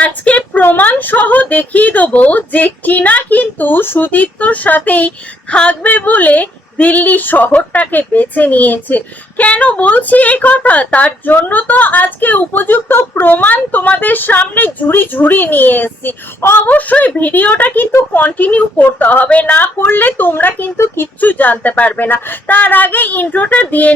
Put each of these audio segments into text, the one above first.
আজকে প্রমাণ সহ দেখিয়ে দেব যে কিনা কিন্তু সুদীপ্তর সাথেই থাকবে বলে দিল্লি শহরটাকে বেছে নিয়েছে। কেন বলছি এই কথা? তার জন্য তো আজকে উপযুক্ত প্রমাণ তোমাদের সামনে ঝুড়ি ঝুড়ি নিয়ে এসেছি। অবশ্যই ভিডিওটা কিন্তু কন্টিনিউ করতে হবে, না করলে তোমরা কিন্তু কিচ্ছু জানতে পারবে না। তার আগে ইন্ট্রোটা দিয়ে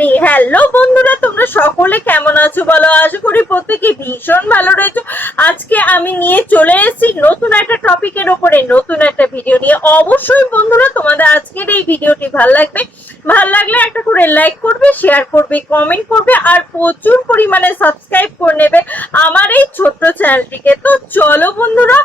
নিই। হ্যালো বন্ধুরা, তোমরা সকলে কেমন আছো বলো? আশা করি প্রত্যেকে ভীষণ ভালো রয়েছো। আজকে আমি নিয়ে চলে এসেছি নতুন একটা টপিকের ওপরে, নতুন একটা ভিডিও নিয়ে। অবশ্যই বন্ধুরা, তোমাদের আজকের এই ভিডিওটি ভালো লাগবে। ভালো লাগলে একটা করে লাইক করবে শেয়ার করবে কমেন্ট করবে, আর প্রচুর পরিমাণে সাবস্ক্রাইব করে নেবে আমার এই ছোট্ট চ্যানেলটিকে তো চলো বন্ধুরা,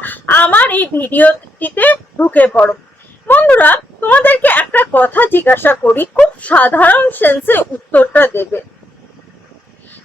আমার এই ভিডিওটিতে ঢুকে পড়ো। বন্ধুরা, তোমাদেরকে একটা কথা জিজ্ঞাসা করি, খুব সাধারণ সেন্সে উত্তরটা দেবে।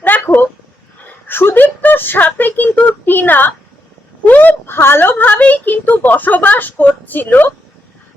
দেখো, সুদীপ্তর সাথে কিন্তু টিনা খুব ভালোভাবেই কিন্তু বসবাস করছিল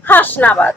হাসনাবাদ।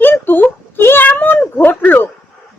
কিন্তু কি এমন ঘটলো?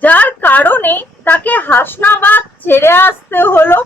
যার কারণে তাকে হাসনাবাদ ছেড়ে আসতে হলো।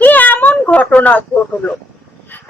কি এমন ঘটনা ঘটলো?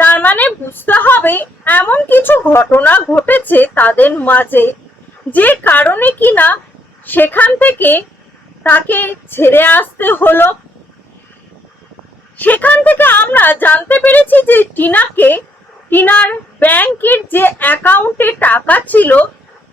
তার মানে বুঝতে হবে এমন কিছু ঘটনা ঘটেছে তাদের মাঝে, যে কারণে কিনা সেখান থেকে তাকে ছেড়ে আসতে হলো। সেখান থেকে আমরা জানতে পেরেছি যে টিনাকে, টিনার ব্যাংকের যে অ্যাকাউন্টে টাকা ছিল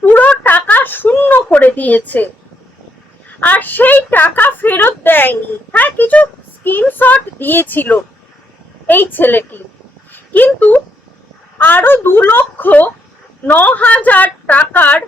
পুরো টাকা শূন্য করে দিয়েছে। আর সেই টাকা ফেরত দেয়নি। হ্যাঁ কিছু স্ক্রিনশট দিয়েছিল এই ছেলেটি। কিন্তু আরও দু লক্ষ ন হাজার টাকার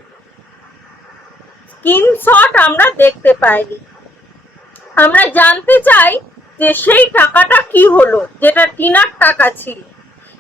স্ক্রিনশট আমরা দেখতে পাইনি। আমরা জানতে চাই যে সেই টাকাটা কি হলো, যেটা টিনার টাকা ছিল।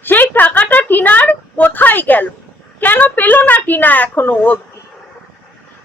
সেই টাকাটা টিনার কোথায় গেল? কেন পেল না টিনা এখনও অবধি?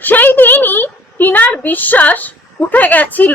সেই দিনই টিনার বিশ্বাস উঠে গেছিল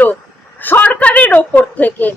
সরকারের ওপর থেকে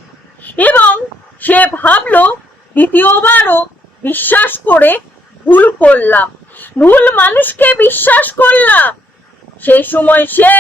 এবং সে ভাবলো দ্বিতীয়বারও বিশ্বাস করে ভুল করলাম। ভুল মানুষকে বিশ্বাস করলাম। সেই সময় সে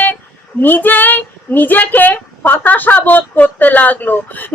নিজে নিজেকে হতাশা বোধ করতে লাগল।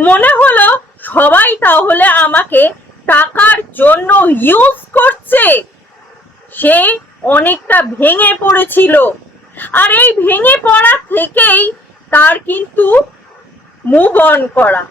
মনে হলো সবাই তাহলে আমাকে টাকার জন্য ইউজ করছে। অনেকটা ভেঙে পড়েছিল। আর এই ভেঙে পড়া থেকেই তার কিন্তু মুভ অন করা।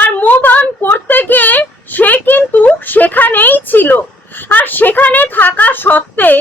আর মুভ অন করতে গিয়ে সে কিন্তু সেখানেই ছিল। আর সেখানে থাকা সত্ত্বে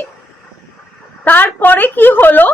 তারপরে কি হলো?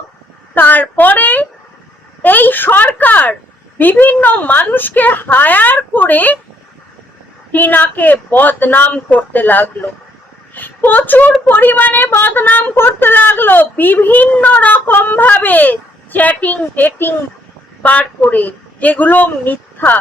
তারপরে এই সরকার বিভিন্ন মানুষকে হায়ার করে টিনাকে বদনাম করতে লাগল। প্রচুর পরিমাণে বদনাম করতে লাগল বিভিন্ন রকম ভাবে চ্যাটিং, ডেটিং বার করে, যেগুলো মিথ্যা।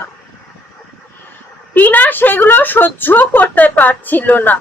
টিনা সেগুলো সহ্য করতে পারছিল না।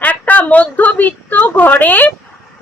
একটা মধ্যবিত্ত ঘরে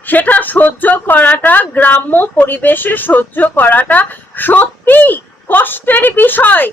সেটা সহ্য করাটা, গ্রাম্য পরিবেশে সহ্য করাটা সত্যি কষ্টের বিষয়।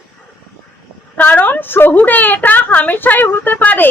কারণ শহুরে এটা হামেশাই হতে পারে।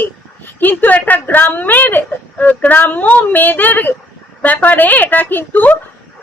কিন্তু এটা গ্রামের, গ্রাম্য মেয়েদের ব্যাপারে এটা কিন্তু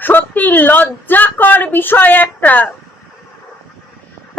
সত্যি লজ্জাকর বিষয় একটা।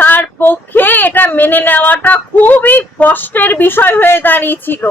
তার পক্ষে এটা মেনে নেওয়াটা খুবই কষ্টের বিষয় হয়ে দাঁড়িয়েছিল।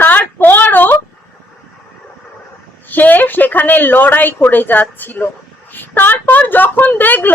তারপরও সে সেখানে লড়াই করে যাচ্ছিল। তারপর যখন দেখল,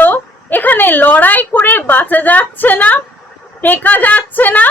এখানে লড়াই করে বাঁচা যাচ্ছে না, টেকা যাচ্ছে না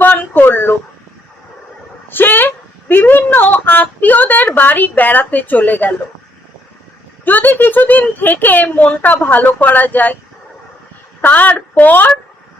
অন করল। সে বিভিন্ন আত্মীয়দের বাড়ি বেড়াতে চলে গেল। যদি কিছুদিন থেকে মনটা ভালো করা যায়, তারপর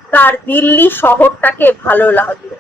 তার দিল্লি শহরটাকে ভালো লাগল।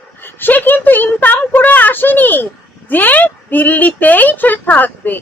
সে কিন্তু ইনকাম করে আসেনি যে দিল্লিতেই সে থাকবে।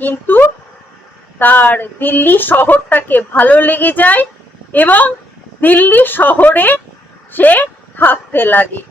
কিন্তু তার দিল্লি শহরটাকে ভালো লেগে যায় এবং দিল্লি শহরে সে থাকতে লাগে।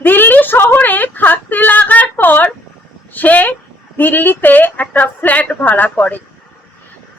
দিল্লি শহরে থাকতে লাগার পর সে দিল্লিতে একটা ফ্ল্যাট ভাড়া করে।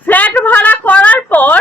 ফ্ল্যাট ভাড়া করার পর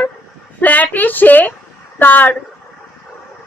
ফ্ল্যাটে সে তার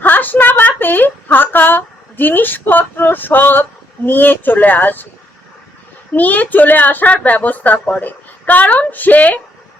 হাসনাবাদে থাকা জিনিসপত্র সব নিয়ে চলে আসে। নিয়ে চলে আসার ব্যবস্থা করে। কারণ সে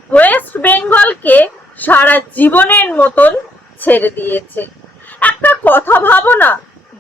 ওয়েস্ট বেঙ্গলকে সারা জীবনের মতন ছেড়ে দিয়েছে। একটা কথা ভাবো না।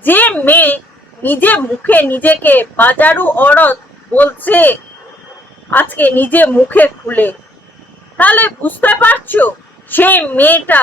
যে মেয়ে নিজে মুখে নিজেকে বাজারু অরত বলছে, আজকে নিজে মুখে খুলে। তাহলে বুঝতে পারছ, সেই মেয়েটা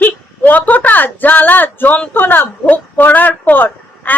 ঠিক কতটা জ্বালা যন্ত্রণা ভোগ করার পর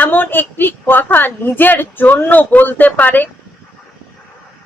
এমন একটি কথা নিজের জন্য বলতে পারে?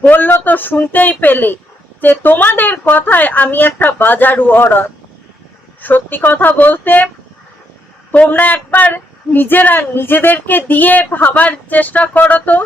বলল তো শুনতেই পেলে যে তোমাদের কথায় আমি একটা বাজারু অরত। সত্যি কথা বলতে তোমরা একবার নিজেরা নিজেদেরকে দিয়ে ভাবার চেষ্টা করো তো।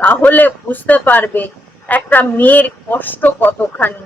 তাহলে বুঝতে পারবে একটা মেয়ের কষ্ট কতখানি।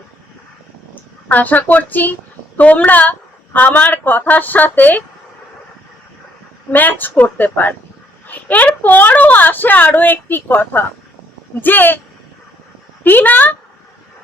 আশা করছি তোমরা আমার কথার সাথে ম্যাচ করতে পারবে। এরপরও আসে আরও একটি কথা, যে টিনা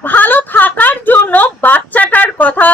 ভালো থাকার জন্য বাচ্চাটার কথা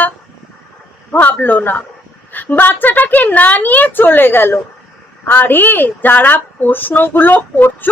ভাবলো না। বাচ্চাটাকে না নিয়ে চলে গেল। আরে, যারা প্রশ্নগুলো করছ,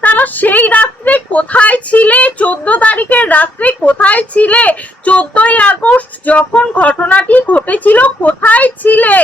তারা সেই রাত্রে কোথায় ছিলে? চোদ্দ তারিখের রাত্রে কোথায় ছিলে? চোদ্দই আগস্ট যখন ঘটনাটি ঘটেছিল, কোথায় ছিলে?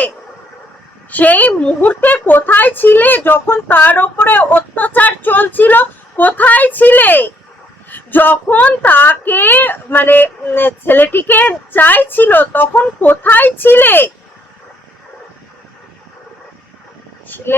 সেই মুহূর্তে কোথায় ছিলে যখন তার উপরে অত্যাচার চলছিল কোথায় ছিলে যখন তাকে মানে উম, ছেলেটিকে চাইছিল তখন কোথায় ছিলে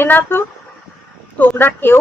ছিলে না তো? তোমরা কেউ?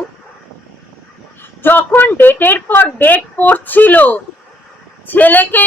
যখন ডেটের পর ডেট পড়ছিল, ছেলেকে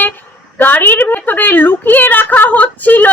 গাড়ির ভেতরে লুকিয়ে রাখা হচ্ছিল।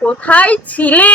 কোথায় ছিলে?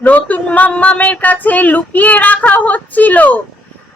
নতুন মাম্মামের কাছে লুকিয়ে রাখা হচ্ছিল।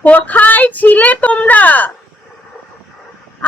কোথায় ছিলে তোমরা?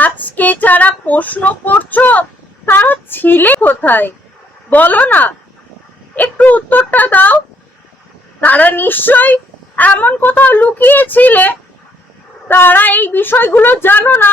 আজকে যারা প্রশ্ন করছ, তারা ছিলে কোথায়? বলো না। একটু উত্তরটা দাও। তারা নিশ্চয়ই এমন কোথাও লুকিয়েছিলে। তারা এই বিষয়গুলো জানো না।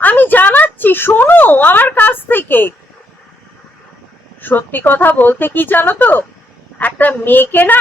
আমি জানাচ্ছি, শোনো আমার কাছ থেকে। সত্যি কথা বলতে কি জানো তো, একটা মেয়েকে না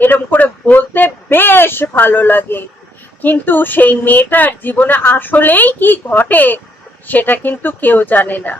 এরম করে বলতে বেশ ভালো লাগে। কিন্তু সেই মেয়েটার জীবনে আসলেই কি ঘটে, সেটা কিন্তু কেউ জানে না।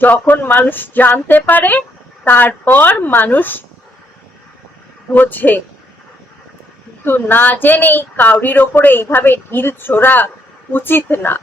যখন মানুষ জানতে পারে, তারপর মানুষ বোঝে কিন্তু না জেনেই কাউরির ওপরে এইভাবে ঢিল ছোড়া উচিত না।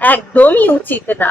একদমই উচিত না।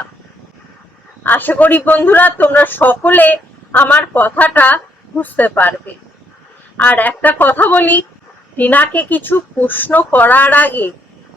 আশা করি বন্ধুরা, তোমরা সকলে আমার কথাটা বুঝতে পারবে। আর একটা কথা বলি, টিনাকে কিছু প্রশ্ন করার আগে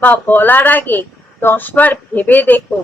বা বলার আগে দশবার ভেবে দেখো,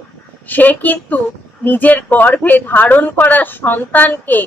সে কিন্তু নিজের গর্ভে ধারণ করা সন্তানকে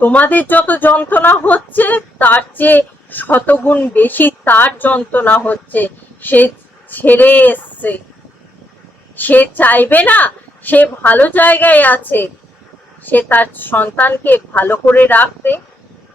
তোমাদের যত যন্ত্রণা হচ্ছে, তার চেয়ে শতগুণ বেশি তার যন্ত্রণা হচ্ছে। সে ছেড়ে এসছে। সে চাইবে না, সে ভালো জায়গায় আছে। সে তার সন্তানকে ভালো করে রাখবে,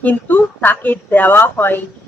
কিন্তু তাকে দেওয়া হয়নি।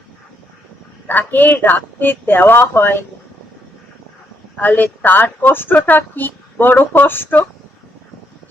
তাকে রাখতে দেওয়া হয়নি। তাহলে তার কষ্টটা কি বড় কষ্ট?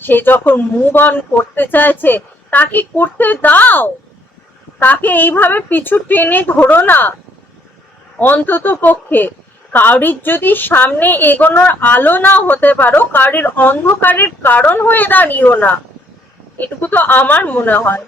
সে যখন মুভ অন করতে চাইছে তাকে করতে দাও। তাকে এইভাবে পিছু টেনে ধরো না। অন্তত পক্ষে কাউরির যদি সামনে এগোনোর আলো না হতে পারো কাউরির অন্ধকারের কারণ হয়ে দাঁড়িও না। এটুকু তো আমার মনে হয়।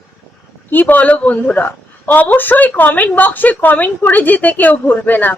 কি বলো বন্ধুরা? অবশ্যই কমেন্ট বক্সে কমেন্ট করে যেতে কেউ ভুলবে না।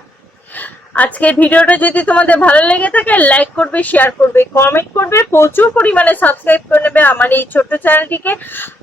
আজকের ভিডিওটা যদি তোমাদের ভালো লেগে থাকে লাইক করবে শেয়ার করবে কমেন্ট করবে, প্রচুর পরিমাণে সাবস্ক্রাইব করে নেবে আমার এই ছোট্ট চ্যানেলটিকে।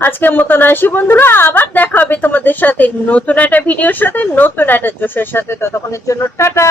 আজকের মতন আসি বন্ধুরা, আবার দেখা হবে তোমাদের সাথে নতুন একটা ভিডিওর সাথে, নতুন একটা জোশের সাথে। ততক্ষণের জন্য টাটা।